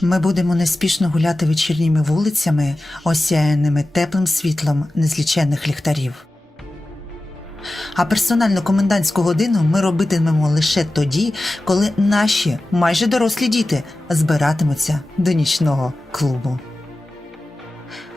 Ми будемо неспішно гуляти вечірніми вулицями, осяяними теплим світлом незліченних ліхтарів. А персональну комендантську годину ми робитимемо лише тоді, коли наші майже дорослі діти збиратимуться до нічного клубу.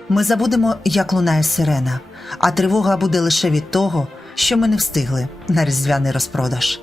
Ми забудемо, як лунає сирена, а тривога буде лише від того, що ми не встигли на різдвяний розпродаж.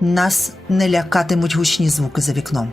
Нас не лякатимуть гучні звуки за вікном,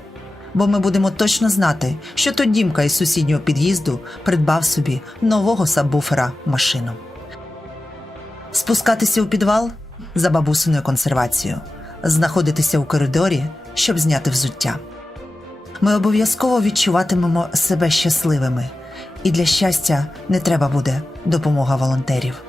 бо ми будемо точно знати, що то дімка із сусіднього під'їзду придбав собі нового сабвуфера машину. Спускатися у підвал за бабусиною консервацією, знаходитися у коридорі, щоб зняти взуття. Ми обов'язково відчуватимемо себе щасливими, і для щастя не треба буде допомога волонтерів.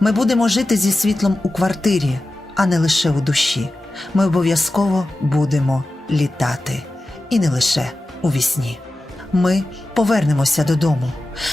Ми будемо жити зі світлом у квартирі, а не лише у душі. Ми обов'язково будемо літати, і не лише у вісні. Ми повернемося додому.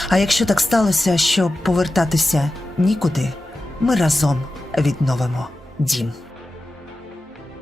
А якщо так сталося, що повертатися нікуди, ми разом відновимо дім.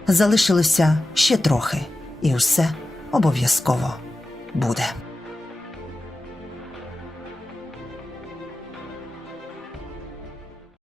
Залишилося ще трохи, і усе обов'язково буде.